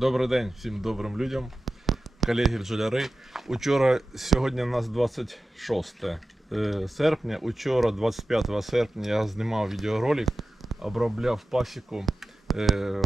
Добрий день всім добрим людям, колеги бджоляри. Учора, сьогодні у нас 26 е, серпня. Учора, 25 серпня, я знімав відеоролик, обробляв пасіку е,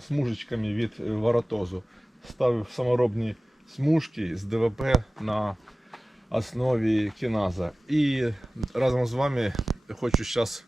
смужечками від е, воротозу. Ставив саморобні смужки з ДВП на основі кіназа. І разом з вами хочу зараз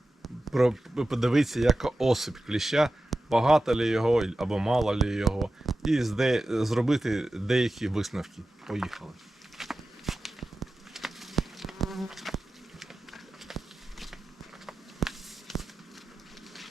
подивитися, яка осип кліща, багато ли його або мало ли його, і зробити деякі висновки. Поїхали.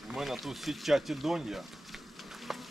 У мене тут сітчаті донья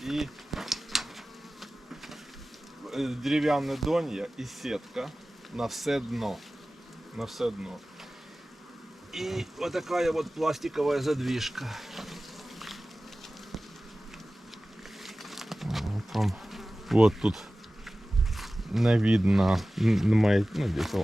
і е, дерев'яне донья і сітка на все дно. На все дно. И вот такая вот пластиковая задвижка. Там, вот тут не видно, немає, ну десь.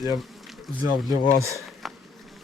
Я взяв для вас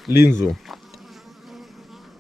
лінзу.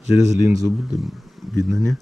Через лінзу буде видно, не?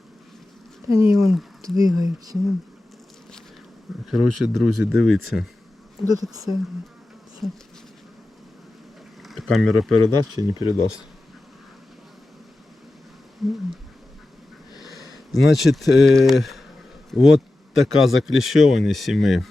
Та ні, вон двигаються. Ну, Коротше, друзі, дивіться. Куди так все? все. Камера передасть чи не передасть? Значить, е, от така закліщованість сімей.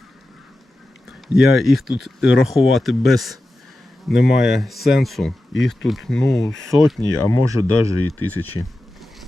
Я їх тут рахувати без немає сенсу. Їх тут ну, сотні, а може навіть і тисячі.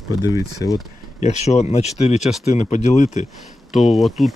Подивіться, от якщо на 4 частини поділити, то отут,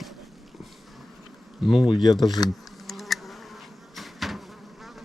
ну я навіть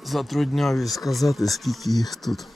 затрудняюсь сказати, скільки їх тут.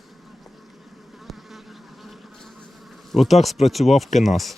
Отак спрацював Кенас.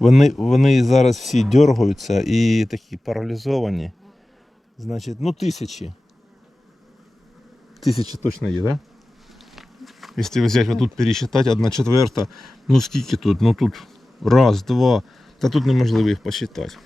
Вони, вони зараз всі дергаються і такі паралізовані. Значить, ну тисячі. Тисячі точно є, да? Якщо взяти тут пересчитати, одна четверта, ну скільки тут? Ну тут раз, два. Та тут неможливо їх посчитати.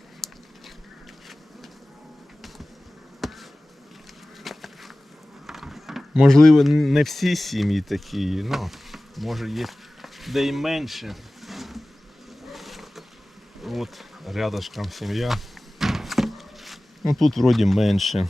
Можливо, не всі сім'ї такі, ну, може є де й менше. От рядышком сім'я. Ну тут вроді менше.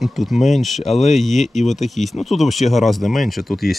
Ну, Тут менше, але є і отакі. Ну тут взагалі гораздо менше, тут є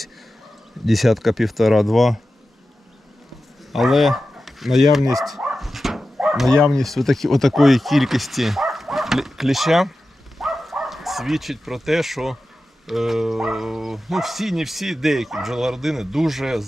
десятка півтора-два. Але наявність, наявність отакі, отакої кількості клі- кліща свідчить про те, що е, ну, всі, не всі, деякі бджолородини дуже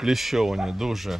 закліщовані, дуже.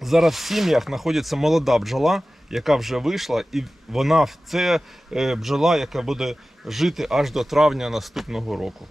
Зараз в сім'ях знаходиться молода бджола, яка вже вийшла, і вона це е, бджола, яка буде жити аж до травня наступного року.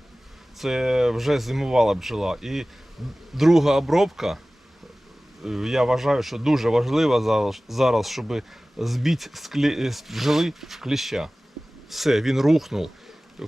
Це вже зимувала бджола. І друга обробка, е, я вважаю, що дуже важлива зараз, щоб збити з, клі... з бджоли кліща. Все, він рухнув,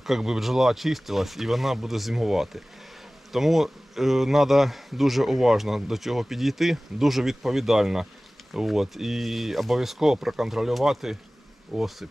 як би бджола очистилась і вона буде зимувати. Тому треба дуже уважно до цього підійти, дуже відповідально. От, і обов'язково проконтролювати осип.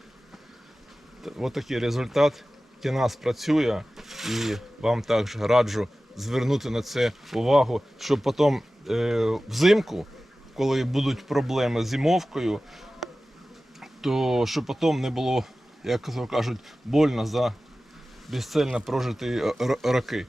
От такий результат. Кінас працює і вам також раджу звернути на це увагу, щоб потім е, взимку, коли будуть проблеми з зимовкою, то щоб потім не було, як кажуть, больно за безцельно прожиті е, роки.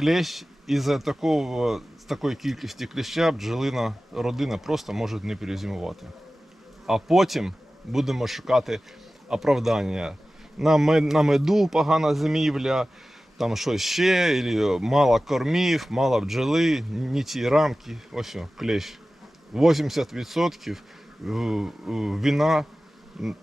Клещ із-за такого, з такої кількості кліща бджолина родина просто може не перезимувати. А потім будемо шукати оправдання. На, на меду погана зимівля, там щось ще, і мало кормів, мало бджоли, не ті рамки. Ось о, клещ. 80% в- в- вина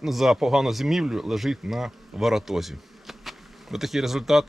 за погану зимівлю лежить на воротозі. Ось такий результат.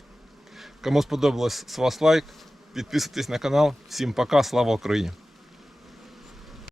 Кому сподобалось, з вас лайк. Підписуйтесь на канал. Всім пока, слава Україні!